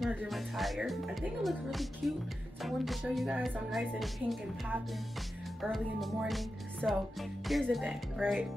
here's my gym attire. I think it looks really cute. So I wanted to show you guys. I'm nice and pink and popping early in the morning. So here's the thing, right?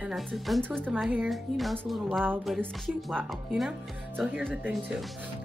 And I untwisted my hair. You know, it's a little wild, but it's cute wild, you know? So here's the thing too.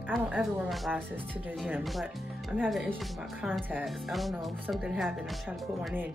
I don't ever wear my glasses to the gym, but I'm having issues with my contacts. I don't know, if something happened. I'm trying to put one in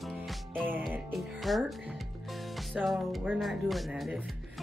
and it hurt. So we're not doing that. If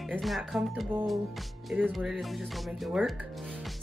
it's not comfortable, it is what it is. We just gonna make it work.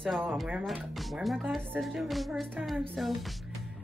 So I'm wearing my wearing my glasses to the gym for the first time. So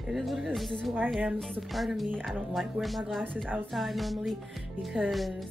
it is what it is. This is who I am. This is a part of me. I don't like wearing my glasses outside normally because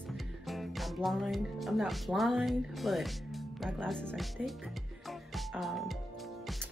I'm blind. I'm not blind, but my glasses are thick. Um,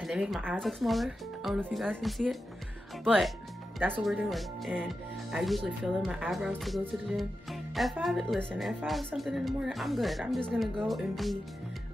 and they make my eyes look smaller. I don't know if you guys can see it, but that's what we're doing. And I usually fill in my eyebrows to go to the gym. At five, listen, at five something in the morning, I'm good. I'm just gonna go and be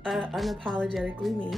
uh, unapologetically me.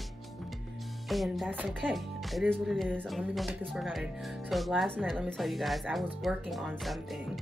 And that's okay. It is what it is. Let me go get this workout in. So last night, let me tell you guys, I was working on something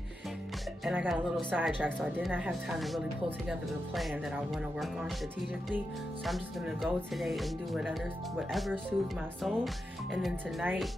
and I got a little sidetracked, so I did not have time to really pull together the plan that I want to work on strategically. So I'm just gonna go today and do whatever whatever soothes my soul, and then tonight,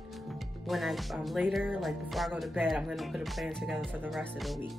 when I um, later, like before I go to bed, I'm gonna put a plan together for the rest of the week.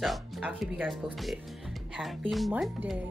So I'll keep you guys posted. Happy Monday.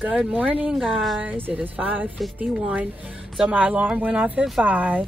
Good morning, guys. It is 5:51. So my alarm went off at five.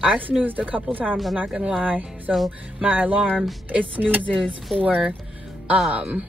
I snoozed a couple times, I'm not gonna lie. So my alarm, it snoozes for, um,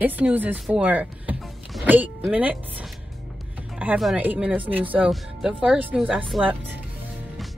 it snoozes for eight minutes. I have on an eight minute snooze. So the first snooze I slept.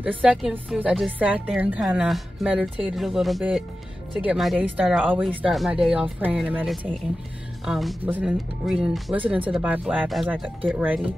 The second snooze, I just sat there and kind of meditated a little bit to get my day started. I always start my day off praying and meditating, um, listening, reading, listening to the Bible app as I get ready.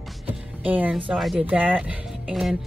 And so I did that. And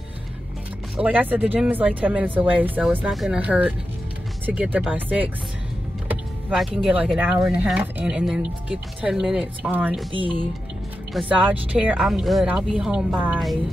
like I said, the gym is like 10 minutes away, so it's not gonna hurt to get there by six. If I can get like an hour and a half in and then get 10 minutes on the massage chair, I'm good. I'll be home by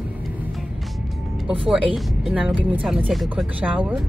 before eight and that'll give me time to take a quick shower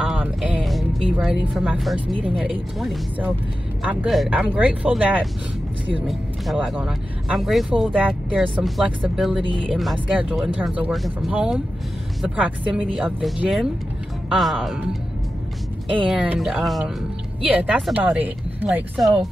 um, and be ready for my first meeting at 8.20. So I'm good. I'm grateful that, excuse me, got a lot going on. I'm grateful that there's some flexibility in my schedule in terms of working from home the proximity of the gym. Um, and um, yeah, that's about it. Like, so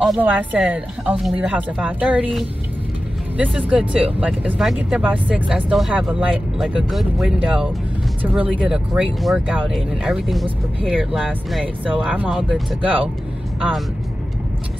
although I said I was gonna leave the house at 5:30, this is good too. Like, if I get there by six, I still have a light, like a good window to really get a great workout in, and everything was prepared last night, so I'm all good to go. Um,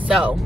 so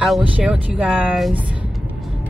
I will share with you guys.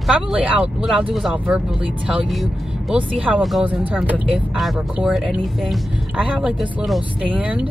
Probably, I'll what I'll do is I'll verbally tell you we'll see how it goes in terms of if I record anything. I have like this little stand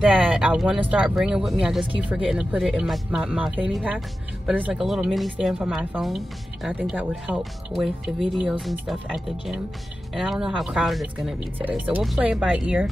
that I want to start bringing with me. I just keep forgetting to put it in my, my, my, fanny pack. But it's like a little mini stand for my phone. And I think that would help with the videos and stuff at the gym. And I don't know how crowded it's going to be today. So we'll play it by ear.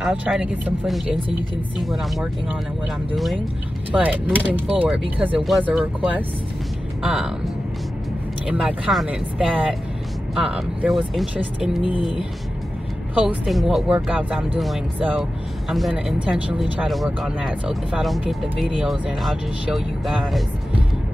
I'll try to get some footage in so you can see what I'm working on and what I'm doing. But moving forward, because it was a request um, in my comments that um, there was interest in me posting what workouts I'm doing. So I'm to intentionally try to work on that. So if I don't get the videos in, I'll just show you guys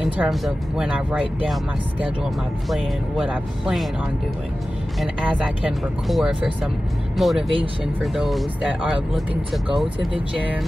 in terms of when I write down my schedule, my plan, what I plan on doing. And as I can record for some motivation for those that are looking to go to the gym,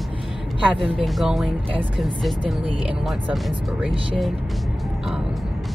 haven't been going as consistently and want some inspiration.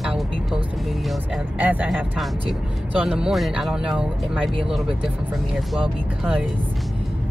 I will be posting videos as, as I have time to. So in the morning, I don't know, it might be a little bit different for me as well because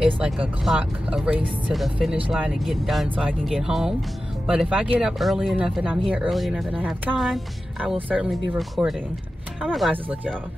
it's like a clock, a race to the finish line and get done so I can get home. But if I get up early enough and I'm here early enough and I have time, I will certainly be recording. How my glasses look, y'all?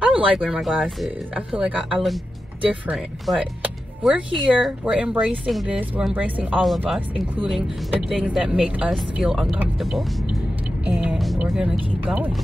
I don't like wearing my glasses. I feel like I, I look different, but we're here, we're embracing this, we're embracing all of us, including the things that make us feel uncomfortable we're gonna keep going.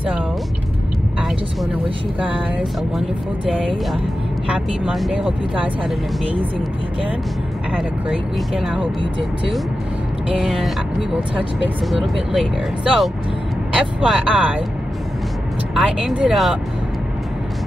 So i just want to wish you guys a wonderful day a happy monday. Hope you guys had an amazing weekend. I had a great weekend. I hope you did too. And we will touch base a little bit later. So fyi i ended up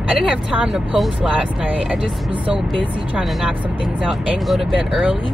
I didn't have time to post last night. I just was so busy trying to knock some things out and go to bed early.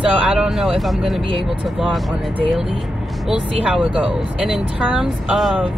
So I don't know if I'm going to be able to vlog on a daily. We'll see how it goes. And in terms of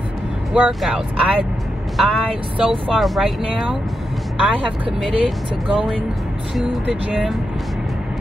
workouts, I I, so far right now, I have committed to going to the gym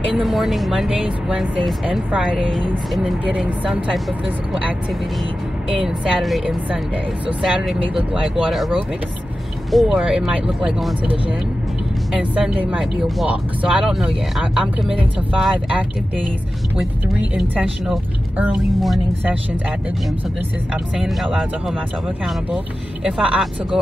in the morning Mondays, Wednesdays, and Fridays, and then getting some type of physical activity in Saturday and Sunday. So Saturday may look like water aerobics, or it might look like going to the gym, and Sunday might be a walk. So I don't know yet. I, am committing to five active days with three intentional early morning sessions at the gym. So this is, I'm saying it out loud to hold myself accountable. If I opt to go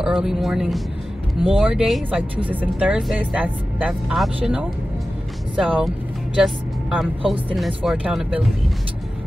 early morning more days, like Tuesdays and Thursdays, that's that's optional. So just um, posting this for accountability.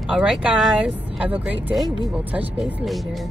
All right, guys, have a great day. We will touch base later.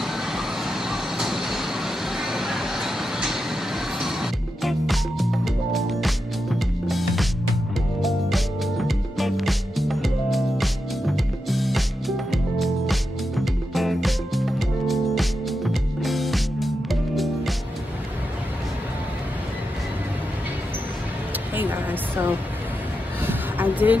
Did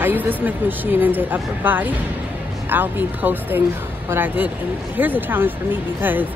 I used the Smith machine and did upper body. I'll be posting what I did. And here's a challenge for me because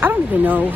I don't even know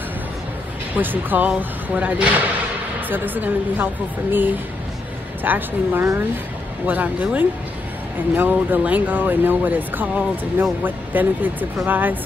what you call what I do. So this is going to be helpful for me to actually learn what I'm doing and know the lingo and know what it's called and know what benefits it provides.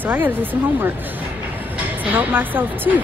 So I got to do some homework to help myself too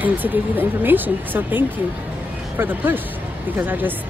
and to give you the information. So thank you for the push because I just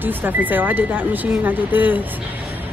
do stuff and say, oh, I did that machine, I did this,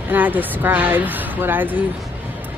and I describe what I do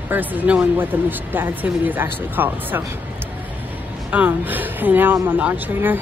versus knowing what the, the activity is actually called. So, um, and now I'm on the arch trainer.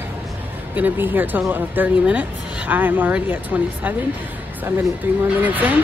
Gonna be here a total of 30 minutes. I am already at 27, so I'm gonna get three more minutes in.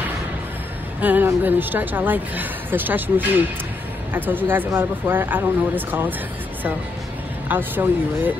And I'm gonna stretch. I like the stretch machine. I told you guys about it before. I don't know what it's called, so I'll show you it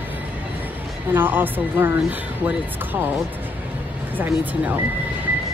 and I'll also learn what it's called because I need to know.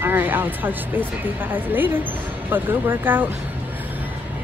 All right, I'll touch base with you guys later, but good workout.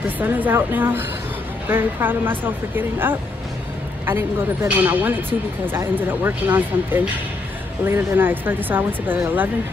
The sun is out now. Very proud of myself for getting up. I didn't go to bed when I wanted to because I ended up working on something later than I expected. So I went to bed at 11,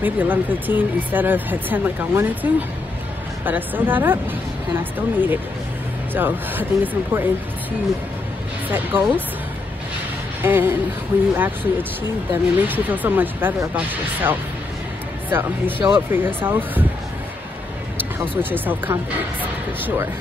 maybe 11.15 instead of at 10 like I wanted to. But I still got up and I still made it. So I think it's important to set goals and when you actually achieve them it makes you feel so much better about yourself. So you show up for yourself helps with your self-confidence for sure.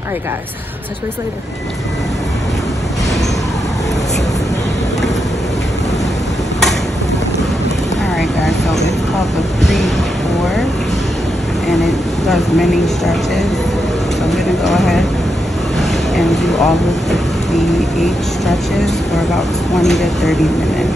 All right guys touch base later. All right guys so it's called the four and it does many stretches. So we're gonna go ahead and do all of the the eight stretches for about 20 to 30 minutes.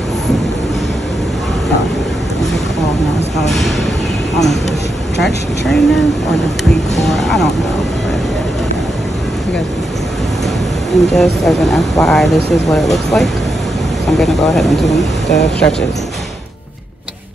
So, is it called now? It's called, I don't know, the stretch trainer or the Precor. I don't know. But, and just as an FYI, this is what it looks like. So I'm going to go ahead and do the stretches.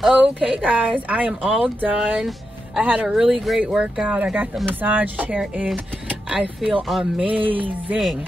Okay, guys, I am all done. I had a really great workout. I got the massage chair in. I feel amazing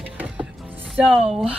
so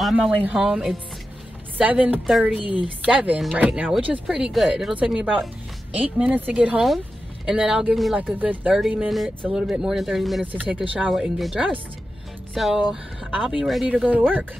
on my way home it's 7:37 right now which is pretty good. It'll take me about eight minutes to get home and then i'll give me like a good 30 minutes a little bit more than 30 minutes to take a shower and get dressed. So i'll be ready to go to work.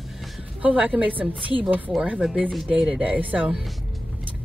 Hopefully i can make some tea before. I have a busy day today so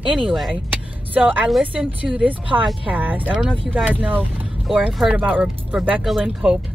anyway. So i listened to this podcast. I don't know if you guys know or have heard about Re rebecca lynn pope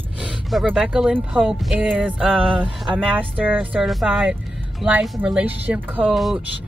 but Rebecca Lynn Pope is a, a master certified life and relationship coach.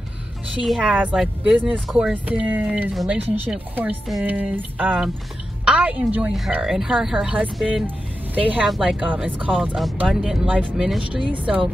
She has like business courses, relationship courses. Um, I enjoy her and her and her husband, they have like, um, it's called Abundant Life Ministry. So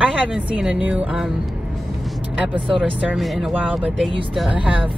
I haven't seen a new um, episode or sermon in a while, but they used to have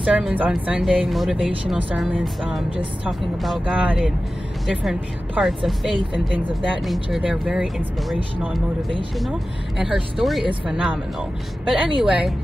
sermons on Sunday, motivational sermons, um, just talking about God and different parts of faith and things of that nature. They're very inspirational and motivational, and her story is phenomenal. But anyway,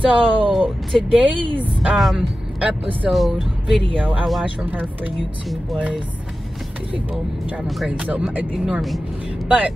so today's um, episode video I watched from her for YouTube was these people drive me crazy, so ignore me. But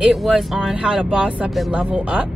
it was on how to boss up and level up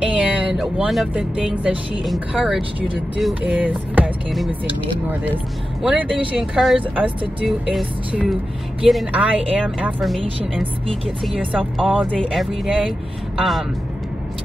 and one of the things that she encouraged you to do is, you guys can't even see me, ignore this. One of the things she encouraged us to do is to get an I am affirmation and speak it to yourself all day, every day. Um,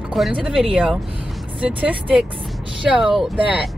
according to the video, statistics show that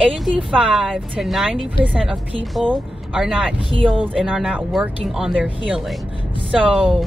85 to 90% of people are not healed and are not working on their healing. So,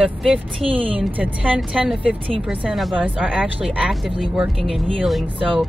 the 15 to 10 10 to 15 percent of us are actually actively working and healing. So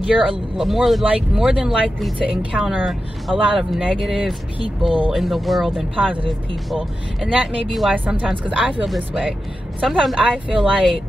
you're more like more than likely to encounter a lot of negative people in the world than positive people. And that may be why sometimes because i feel this way. Sometimes i feel like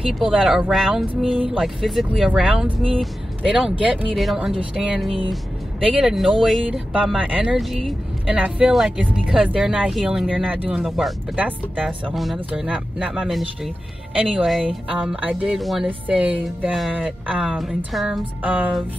people that are around me like physically around me they don't get me they don't understand me. They get annoyed by my energy and I feel like it's because they're not healing, they're not doing the work. But that's that's a whole nother story, not not my ministry. Anyway, um, I did want to say that um, in terms of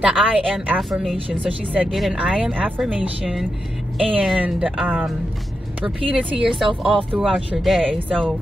the I am affirmation. So she said, get an I am affirmation and um, repeat it to yourself all throughout your day. So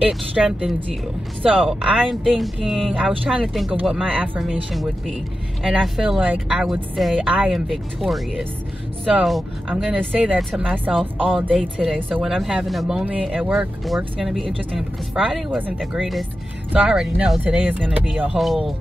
it strengthens you. So I'm thinking, I was trying to think of what my affirmation would be. And I feel like I would say, I am victorious. So I'm going to say that to myself all day today. So when I'm having a moment at work, work's going to be interesting because Friday wasn't the greatest. So I already know today is going to be a whole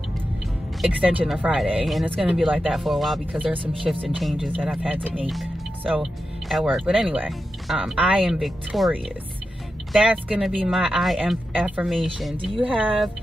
extension of Friday. And it's going to be like that for a while because there's some shifts and changes that I've had to make. So at work. But anyway, um, I am victorious that's gonna be my I am affirmation. Do you have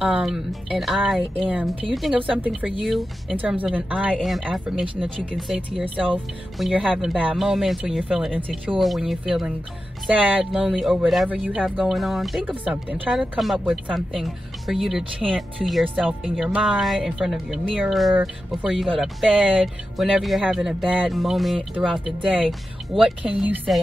um an I am? Can you think of something for you in terms of an I am affirmation that you can say to yourself when you're having bad moments, when you're feeling insecure, when you're feeling sad, lonely, or whatever you have going on? Think of something. Try to come up with something for you to chant to yourself in your mind, in front of your mirror, before you go to bed, whenever you're having a bad moment throughout the day. What can you say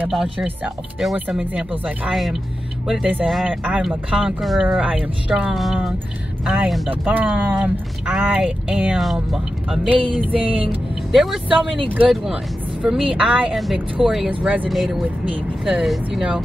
about yourself? There were some examples like, I am, what did they say? I, I am a conqueror, I am strong, I am the bomb, I am amazing. There were so many good ones. For me, I am victorious resonated with me because, you know,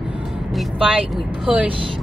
we fight, we push,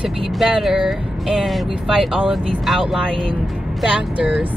to be better and we fight all of these outlying factors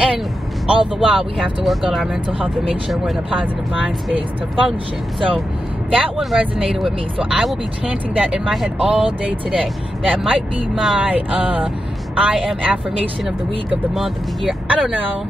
and all the while we have to work on our mental health and make sure we're in a positive mind space to function so that one resonated with me. So i will be chanting that in my head all day today. That might be my uh i am affirmation of the week of the month of the year. I don't know.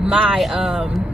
My um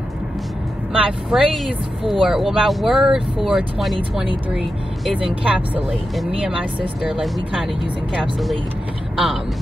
my phrase for well my word for 2023 is encapsulate. And me and my sister like we kind of use encapsulate um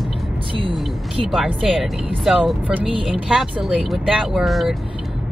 to keep our sanity. So for me encapsulate with that word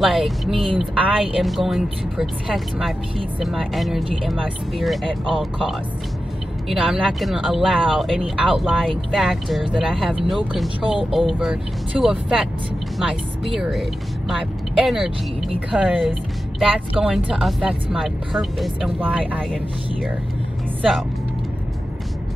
like means i am going to protect my peace and my energy and my spirit at all costs you know, I'm not going to allow any outlying factors that I have no control over to affect my spirit, my energy, because that's going to affect my purpose and why I am here. So,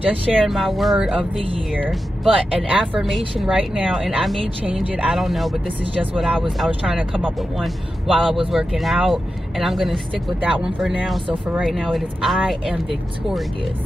just sharing my word of the year but an affirmation right now and i may change it i don't know but this is just what i was i was trying to come up with one while i was working out and i'm gonna stick with that one for now so for right now it is i am victorious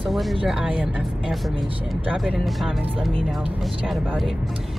so what is your I am affirmation? Drop it in the comments. Let me know. Let's chat about it.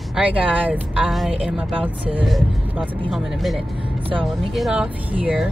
All right, guys. I am about to about to be home in a minute. So let me get off here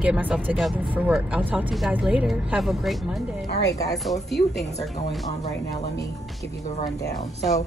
and get myself together for work. I'll talk to you guys later. Have a great Monday. All right, guys. So a few things are going on right now. Let me give you the rundown. So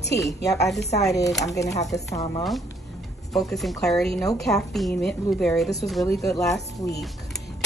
tea. Yep, I decided I'm gonna have the Sama Focus and Clarity, no caffeine, mint blueberry. This was really good last week.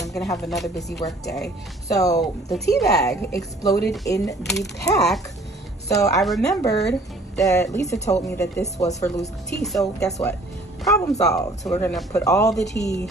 I'm gonna have another busy work day. So the tea bag exploded in the pack. So I remembered that Lisa told me that this was for loose tea. So guess what? Problem solved. So we're gonna put all the tea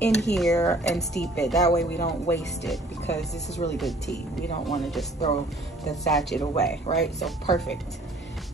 in here and steep it. That way we don't waste it because this is really good tea. We don't wanna just throw the sachet away, right? So perfect.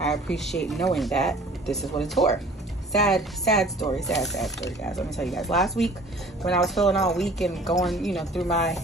I appreciate knowing that this is what it's for. sad, sad story, sad, sad story, guys. Let me tell you guys. Last week, when I was feeling all weak and going, you know, through my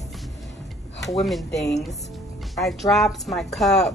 women things, I dropped my cup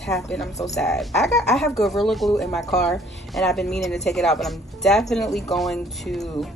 happened. I'm so sad. I got I have Gorilla Glue in my car and I've been meaning to take it out, but I'm definitely going to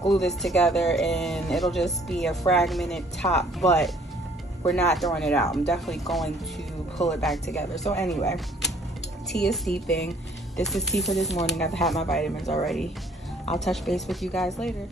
glue this together and it'll just be a fragmented top, but we're not throwing it out. I'm definitely going to pull it back together. So anyway, tea is steeping. This is tea for this morning. I've had my vitamins already. I'll touch base with you guys later.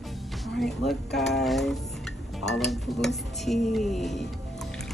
All right, look guys, all olive blues tea.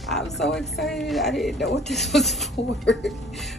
I'm so excited. I didn't know what this was for.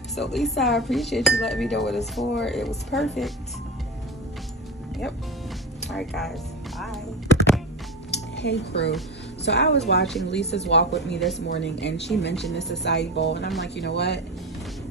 so Lisa, I appreciate you letting me know what it's for. It was perfect. Yep. All right, guys. Bye. Hey, crew. So I was watching Lisa's walk with me this morning and she mentioned this acai bowl and I'm like, you know what?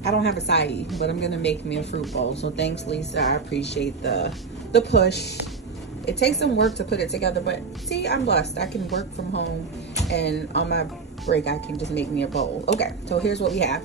I don't have acai, but I'm gonna make me a fruit bowl. So thanks, Lisa. I appreciate the the push. It takes some work to put it together, but see, I'm blessed. I can work from home and on my break, I can just make me a bowl. Okay, so here's what we have.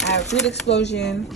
I have Fruit Explosion,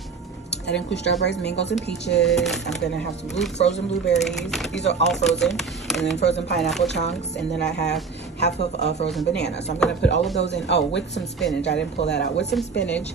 that includes strawberries, mangoes, and peaches. I'm gonna have some blue frozen blueberries. These are all frozen. And then frozen pineapple chunks. And then I have half of a frozen banana. So I'm gonna put all of those in. Oh, with some spinach. I didn't pull that out. With some spinach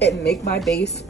and make my base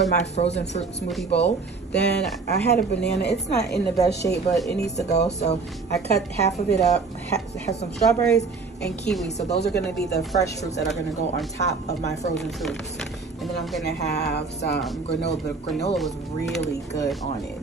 for my frozen fruit smoothie bowl. Then I had a banana. It's not in the best shape, but it needs to go. So I cut half of it up, have some strawberries and kiwi. So those are gonna be the fresh fruits that are gonna go on top of my frozen fruits. And then I'm gonna have some granola. The granola was really good on it.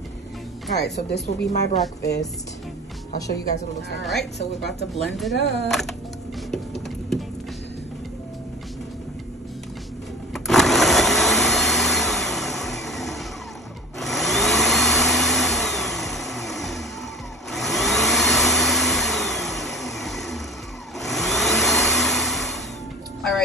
All right, so this will be my breakfast. I'll show you guys what it looks like. All right, so we're about to blend it up.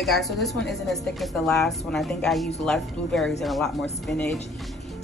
Right guys so this one isn't as thick as the last one. I think i used less blueberries and a lot more spinach.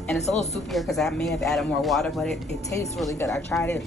And it's a little soupier because i may have added more water but it, it tastes really good. I tried it.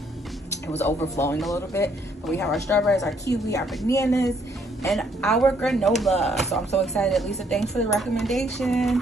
It was overflowing a little bit. But we have our strawberries our kiwi our bananas and our granola. So i'm so excited. Lisa thanks for the recommendation.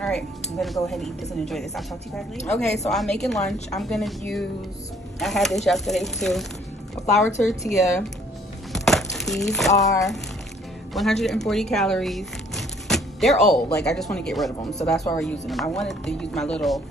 All right i'm gonna go ahead and eat this and enjoy this. I'll talk to you guys later. Okay so i'm making lunch. I'm gonna use i had this yesterday too a flour tortilla. These are 140 calories. They're old. Like, I just want to get rid of them. So that's why we're using them. I wanted to use my little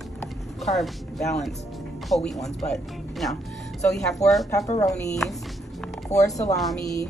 carb balance whole wheat ones, but no. So we have four pepperonis, four salami,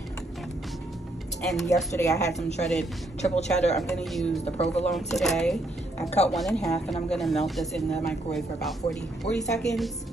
and yesterday I had some shredded triple cheddar. I'm gonna use the provolone today. I cut one in half and I'm gonna melt this in the microwave for about 40, 40 seconds.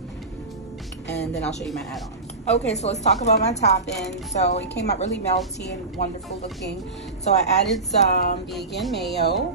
And then I'll show you my add-on. Okay, so let's talk about my topping. So it came out really melty and wonderful looking. So I added some vegan mayo.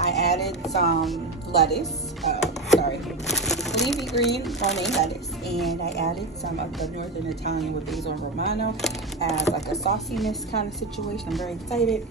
I added some lettuce, uh, sorry, leafy green romaine lettuce. And I added some of the Northern Italian with basil and romano as like a sauciness kind of situation. I'm very excited.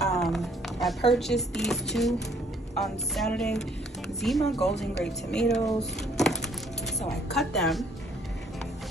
Um, I purchased these two on Saturday. Zima Golden Grape Tomatoes. So I cut them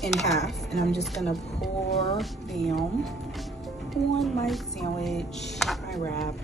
in half and I'm just gonna pour them on my sandwich, my wrap.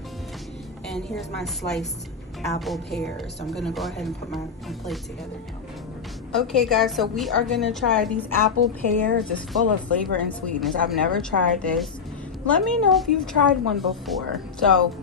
And here's my sliced apple pear. So I'm gonna go ahead and put my, my plate together now. Okay guys, so we are gonna try these apple pears. It's full of flavor and sweetness. I've never tried this. Let me know if you've tried one before. So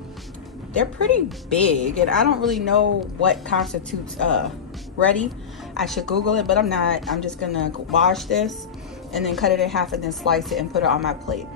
they're pretty big and I don't really know what constitutes uh ready. I should Google it, but I'm not. I'm just gonna wash this and then cut it in half and then slice it and put it on my plate.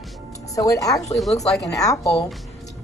So it actually looks like an apple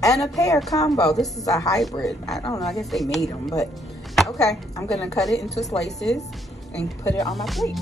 and a pear combo. This is a hybrid. I don't know, I guess they made them, but okay. I'm gonna cut it into slices and put it on my plate.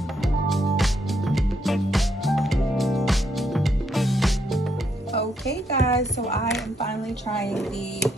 Okay guys, so I am finally trying the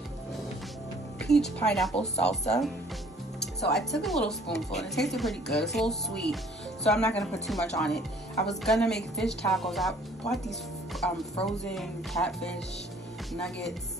peach pineapple salsa. So I took a little spoonful and it tasted pretty good. It's a little sweet, so I'm not gonna put too much on it. I was gonna make fish tacos. I bought these um, frozen catfish nuggets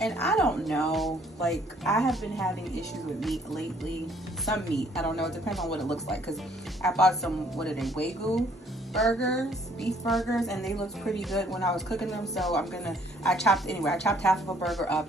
and I don't know like I have been having issues with meat lately some meat I don't know it depends on what it looks like because I bought some what are they wagyu burgers beef burgers and they looked pretty good when I was cooking them so I'm gonna I chopped anyway I chopped half of a burger up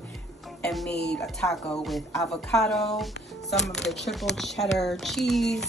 and made a taco with avocado, some of the triple cheddar cheese,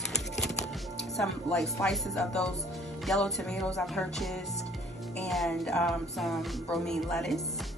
some like slices of those yellow tomatoes I purchased, and um, some romaine lettuce,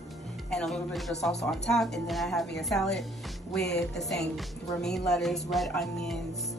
and a little bit of the salsa on top. And then I have a salad with the same romaine lettuce, red onions,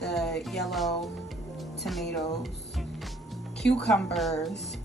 the yellow tomatoes, cucumbers,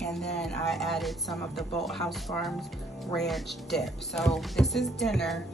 and then I added some of the Bolthouse Farms ranch dip. So this is dinner.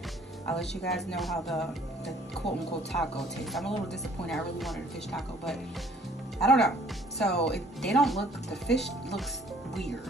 I'll let you guys know how the, the quote unquote taco tastes. I'm a little disappointed. I really wanted a fish taco, but I don't know. So it, they don't look, the fish looks weird.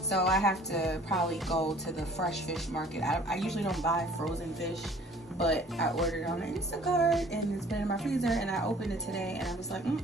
So I have to probably go to the fresh fish market. I, I usually don't buy frozen fish, but I ordered on Instacart and it's been in my freezer and I opened it today and I was like, mm,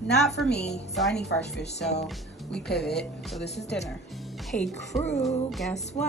not for me. So I need fresh fish. So we pivot. So this is dinner. Hey crew, guess what?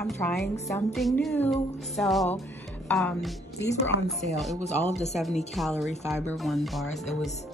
I'm trying something new. So um, these were on sale. It was all of the 70 calorie fiber one bars. It was,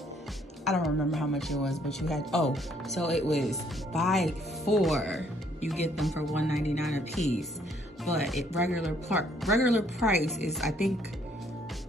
I don't remember how much it was, but you had, oh, so it was buy four, you get them for 1.99 a piece. But it regular part regular price is I think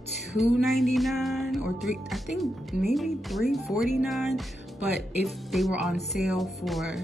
2.99 or three, I think maybe 3.49 but if they were on sale for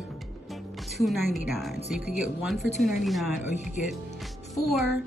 $2.99. So you could get one for $2.99 or you could get four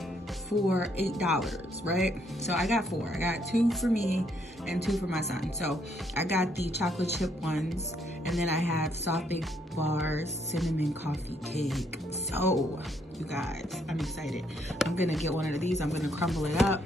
for $8, right? So I got four. I got two for me and two for my son. So I got the chocolate chip ones and then I have soft baked bars, cinnamon coffee cake. So you guys, I'm excited. I'm gonna get one of these. I'm gonna crumble it up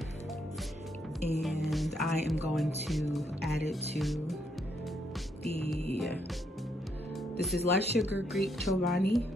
and I am going to add it to the, this is less sugar Greek Chobani,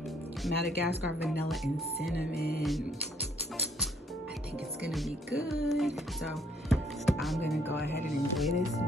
Madagascar vanilla and cinnamon. I think it's gonna be good. So I'm gonna go ahead and enjoy this.